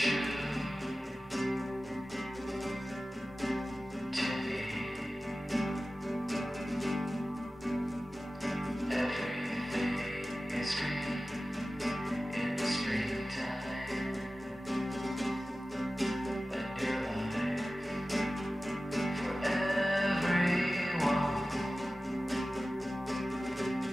change.